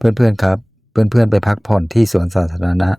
เพื่อนๆครับ เพื่อนๆไปพักผ่อนที่สวนสาธารณะ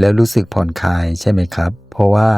แล้วรู้สึกผ่อนคลายใช่ไหมครับ เพราะว่า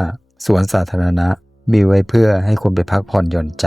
สวนสาธารณะมีไว้เพื่อให้คนไปพักผ่อนหย่อนใจ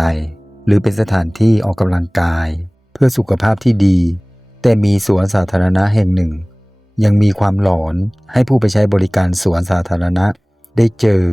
หรือเป็นสถานที่ออกกำลังกาย เพื่อสุขภาพที่ดี แต่มีสวนสาธารณะแห่งหนึ่ง ยังมีความหลอนให้ผู้ไปใช้บริการสวนสาธารณะ ได้เจอ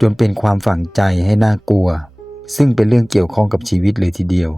จนเป็นความฝังใจให้น่ากลัว ซึ่งเป็นเรื่องเกี่ยวข้องกับชีวิตเลยทีเดียว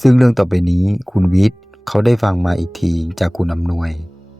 ซึ่งเรื่องต่อไปนี้คุณวิทย์ เขาได้ฟังมาอีกทีจากคุณอำนวย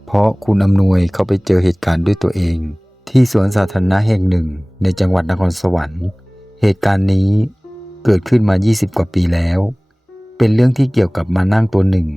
เพราะคุณอำนวยเขาไปเจอเหตุการณ์ด้วยตัวเอง ที่สวนสาธารณะแห่งหนึ่งในจังหวัดนครสวรรค์ เหตุการณ์นี้เกิดขึ้นมา 20 กว่าปีแล้ว เป็นเรื่องที่เกี่ยวกับมานั่งตัวหนึ่ง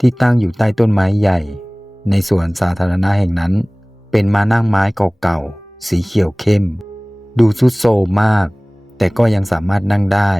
ที่ตั้งอยู่ใต้ต้นไม้ใหญ่ ในสวนสาธารณะแห่งนั้น เป็นมานั่งไม้เก่าๆสีเขียวเข้ม ดูซุดโซมาก แต่ก็ยังสามารถนั่งได้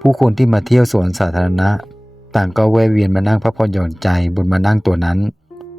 ผู้คนที่มาเที่ยวสวนสาธารณะ ต่างก็แวะเวียนมานั่งพักผ่อนหย่อนใจบนมานั่งตัวนั้น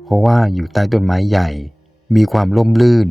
เพราะว่าอยู่ใต้ต้นไม้ใหญ่ มีความร่มรื่น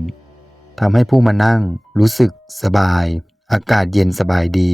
ทำให้ผู้มานั่งรู้สึกสบาย อากาศเย็นสบายดี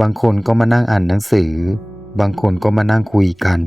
บางคนก็มานั่งอ่านหนังสือ บางคนก็มานั่งคุยกัน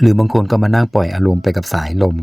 หรือบางคนก็มานั่งปล่อยอารมณ์ไปกับสายลม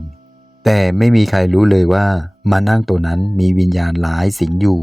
แต่ไม่มีใครรู้เลยว่ามานั่งตัวนั้นมีวิญญาณร้ายสิงอยู่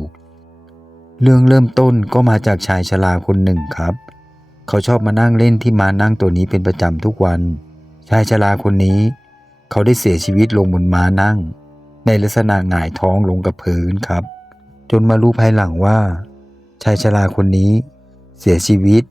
เรื่องเริ่มต้นก็มาจากชายชราคนหนึ่งครับ เขาชอบมานั่งเล่นที่มานั่งตัวนี้เป็นประจำทุกวัน ชายชราคนนี้ เขาได้เสียชีวิตลงบนม้านั่ง ในลักษณะหงายท้องลงกับพื้นครับ จนมารู้ภายหลังว่า ชายชราคนนี้ เสียชีวิต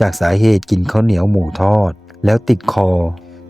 จากสาเหตุกินข้าวเหนียวหมูทอด แล้วติดคอ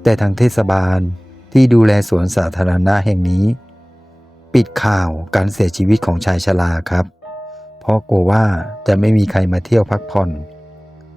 แต่ทางเทศบาลที่ดูแลสวนสาธารณะแห่งนี้ ปิดข่าวการเสียชีวิตของชายชราครับ เพราะกลัวว่าจะไม่มีใครมาเที่ยวพักผ่อน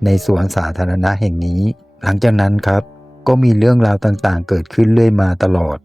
ในสวนสาธารณะแห่งนี้ หลังจากนั้นครับ ก็มีเรื่องราวต่างๆ เกิดขึ้นเรื่อยมาตลอด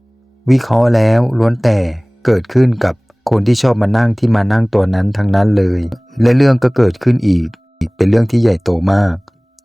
วิเคราะห์แล้วล้วนแต่เกิดขึ้นกับคนที่ชอบมานั่งที่มานั่งตัวนั้นทั้งนั้นเลย และเรื่องก็เกิดขึ้นอีก เป็นเรื่องที่ใหญ่โตมาก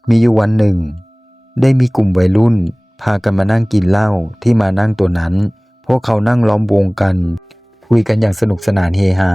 มีอยู่วันหนึ่ง ได้มีกลุ่มวัยรุ่น พากันมานั่งกินเหล้าที่มานั่งตัวนั้น พวกเขานั่งล้อมวงกัน คุยกันอย่างสนุกสนานเฮฮา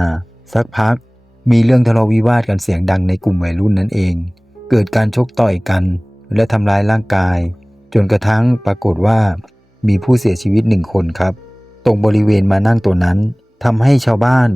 สักพัก มีเรื่องทะเลาะวิวาทกันเสียงดังในกลุ่มวัยรุ่นนั้นเอง เกิดการชกต่อยกัน และทำร้ายร่างกาย จนกระทั่งปรากฏว่า มีผู้เสียชีวิตหนึ่งคนครับ ตรงบริเวณมานั่งตัวนั้นทำให้ชาวบ้าน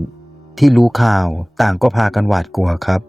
ที่รู้ข่าวต่างก็พากันหวาดกลัวครับ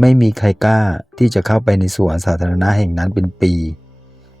ไม่มีใครกล้าที่จะเข้าไปในสวนสาธารณะแห่งนั้นเป็นปี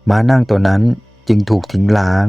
ม้านั่งตัวนั้นจึงถูกทิ้งล้าง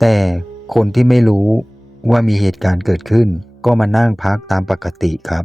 แต่คนที่ไม่รู้ว่ามีเหตุการณ์เกิดขึ้น ก็มานั่งพักตามปกติครับ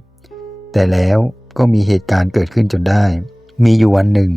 แต่แล้วก็มีเหตุการณ์เกิดขึ้นจนได้ มีอยู่วันหนึ่ง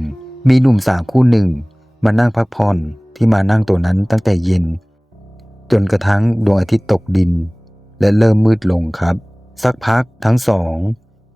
มีหนุ่มสาวคู่หนึ่ง มานั่งพักผ่อนที่มานั่งตัวนั้นตั้งแต่เย็น จนกระทั่งดวงอาทิตย์ตกดิน และเริ่มมืดลงครับ สักพักทั้งสอง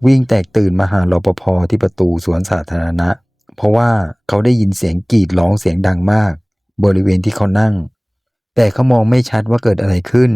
วิ่งแตกตื่นมาหารปภที่ประตูสวนสาธารณะ เพราะว่าเขาได้ยินเสียงกรีดร้องเสียงดังมาก บริเวณที่เขานั่ง แต่เขามองไม่ชัดว่าเกิดอะไรขึ้น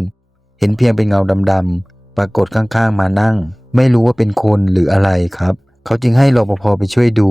เห็นเพียงเป็นเงาดำๆปรากฏข้างๆมานั่ง ไม่รู้ว่าเป็นคนหรืออะไรครับ เขาจึงให้รปภไปช่วยดู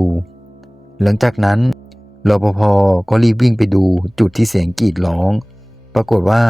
หลังจากนั้นรปภก็รีบวิ่งไปดูจุดที่เสียงกรีดร้อง ปรากฏว่า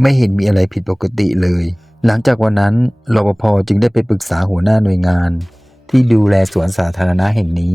ไม่เห็นมีอะไรผิดปกติเลย หลังจากวันนั้นรปภจึงได้ไปปรึกษาหัวหน้าหน่วยงาน ที่ดูแลสวนสาธารณะแห่งนี้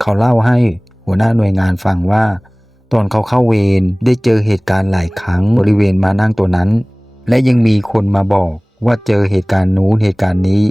เขาเล่าให้หัวหน้าหน่วยงานฟังว่า ตอนเขาเข้าเวรได้เจอเหตุการณ์หลายครั้งบริเวณมานั่งตัวนั้น และยังมีคนมาบอกว่าเจอเหตุการณ์นู้นเหตุการณ์นี้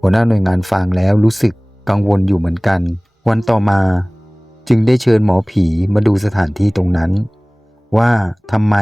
หัวหน้าหน่วยงานฟังแล้วรู้สึก กังวลอยู่เหมือนกัน วันต่อมาจึงได้เชิญหมอผีมาดูสถานที่ตรงนั้น ว่าทำไม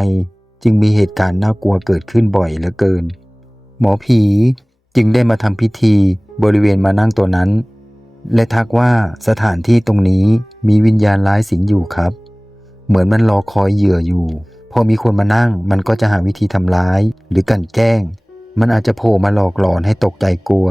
จึงมีเหตุการณ์น่ากลัวเกิดขึ้นบ่อยเหลือเกิน หมอผีจึงได้มาทำพิธีบริเวณมานั่งตัวนั้น และทักว่าสถานที่ตรงนี้มีวิญญาณร้ายสิงอยู่ครับ เหมือนมันรอคอยเหยื่ออยู่ พอมีคนมานั่งมันก็จะหาวิธีทำร้ายหรือกันแกล้ง มันอาจจะโผล่มาหลอกหลอนให้ตกใจกลัว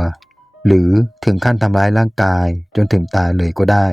หรือถึงขั้นทำร้ายร่างกายจนถึงตายเลยก็ได้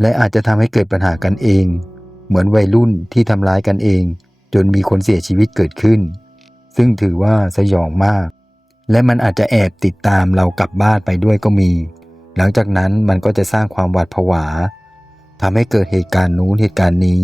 และอาจจะทำให้เกิดปัญหากันเอง เหมือนวัยรุ่นที่ทำร้ายกันเอง จนมีคนเสียชีวิตเกิดขึ้น ซึ่งถือว่าสยองมาก และมันอาจจะแอบติดตามเรากลับบ้านไปด้วยก็มี หลังจากนั้นมันก็จะสร้างความหวาดผวาทำให้เกิดเหตุการณ์นู้นเหตุการณ์นี้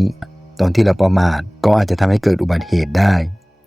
ตอนที่เราประมาทก็อาจจะทำให้เกิดอุบัติเหตุได้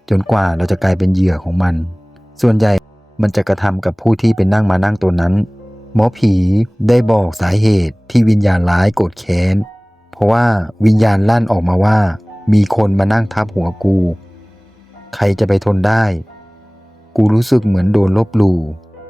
จนกว่าเราจะกลายเป็นเหยื่อของมัน ส่วนใหญ่ มันจะกระทำกับผู้ที่เป็นนั่งมานั่งตัวนั้น หมอผีได้บอกสาเหตุที่วิญญาณร้ายโกรธแค้น เพราะว่าวิญญาณลั่นออกมาว่า มีคนมานั่งทับหัวกู ใครจะไปทนได้ กูรู้สึกเหมือนโดนลบหลู่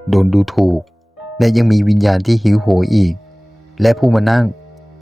โดนดูถูก และยังมีวิญญาณที่หิวโหยอีก และผู้มานั่ง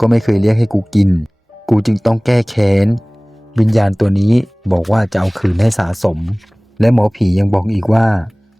ก็ไม่เคยเรียกให้กูกิน กูจึงต้องแก้แค้น วิญญาณตัวนี้บอกว่าจะเอาคืนให้สะสม และหมอผียังบอกอีกว่า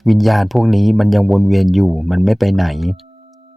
วิญญาณพวกนี้มันยังวนเวียนอยู่มันไม่ไปไหน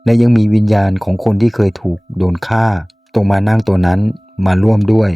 และยังมีวิญญาณของคนที่เคยถูกโดนฆ่า ตรงมานั่งตัวนั้นมาร่วมด้วย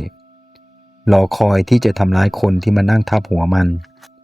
รอคอยที่จะทำร้ายคนที่มานั่งทับหัวมัน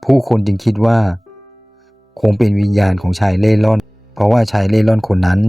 ผู้คนจึงคิดว่า คงเป็นวิญญาณของชายเล่ร่อน เพราะว่าชายเล่ร่อนคนนั้น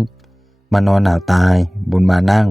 มานอนหนาวตายบนมานั่ง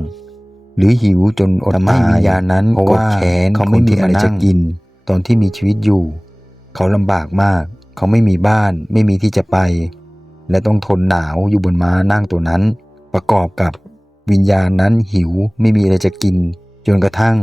หรือหิวจนอดตายวิญญาณนั้นเพราะว่าแขนเขาไม่มีอะไรจะกิน ตอนที่มีชีวิตอยู่ เขาลำบากมาก เขาไม่มีบ้านไม่มีที่จะไป และต้องทนหนาวอยู่บนม้านั่งตัวนั้น ประกอบกับวิญญาณนั้นหิวไม่มีอะไรจะกิน จนกระทั่ง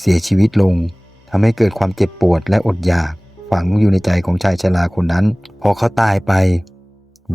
เสียชีวิตลงทำให้เกิดความเจ็บปวดและอดอยากฝังอยู่ในใจของชายชราคนนั้น พอเขาตายไป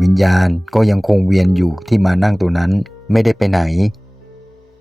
วิญญาณก็ยังคงเวียนอยู่ที่มานั่งตัวนั้นไม่ได้ไปไหน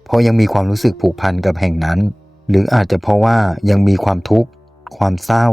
เพราะยังมีความรู้สึกผูกพันกับแห่งนั้น หรืออาจจะเพราะว่ายังมีความทุกข์ ความเศร้า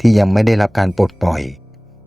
ที่ยังไม่ได้รับการปลดปล่อย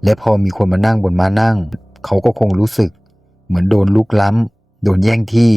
และพอมีคนมานั่งบนม้านั่ง เขาก็คงรู้สึก เหมือนโดนลุกล้ำ โดนแย่งที่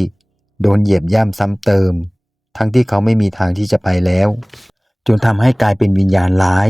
โดนเหยียบย่ำซ้ำเติม ทั้งที่เขาไม่มีทางที่จะไปแล้ว จนทำให้กลายเป็นวิญญาณร้าย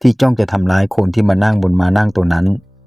ที่จ้องจะทำร้ายคนที่มานั่งบนม้านั่งตัวนั้น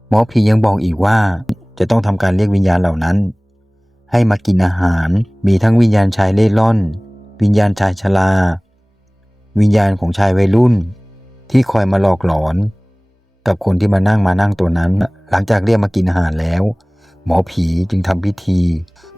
หมอผียังบอกอีกว่า จะต้องทำการเรียกวิญญาณเหล่านั้น ให้มากินอาหาร มีทั้งวิญญาณชายเล่ร่อน วิญญาณชายชราวิญญาณของชายวัยรุ่น ที่คอยมาหลอกหลอน กับคนที่มานั่งมานั่งตัวนั้น หลังจากเรียกมากินอาหารแล้ว หมอผีจึงทำพิธี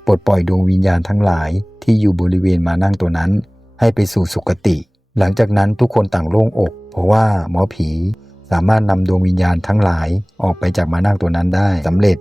ปลดปล่อยดวงวิญญาณทั้งหลายที่อยู่บริเวณมานั่งตัวนั้น ให้ไปสู่สุคติ หลังจากนั้นทุกคนต่างโล่งอก เพราะว่าหมอผีสามารถนำดวงวิญญาณทั้งหลายออกไปจากมานั่งตัวนั้นได้สำเร็จ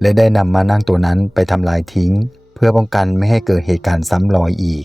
และได้นำมานั่งตัวนั้นไปทำลายทิ้ง เพื่อป้องกันไม่ให้เกิดเหตุการณ์ซ้ำรอยอีก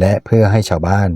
และเพื่อให้ชาวบ้าน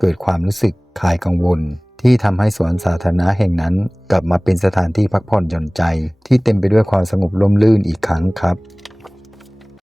เกิดความรู้สึกคลายกังวล ที่ทำให้สวนสาธารณะแห่งนั้น กลับมาเป็นสถานที่พักผ่อนหย่อนใจ ที่เต็มไปด้วยความสงบร่มรื่นอีกครั้งครับ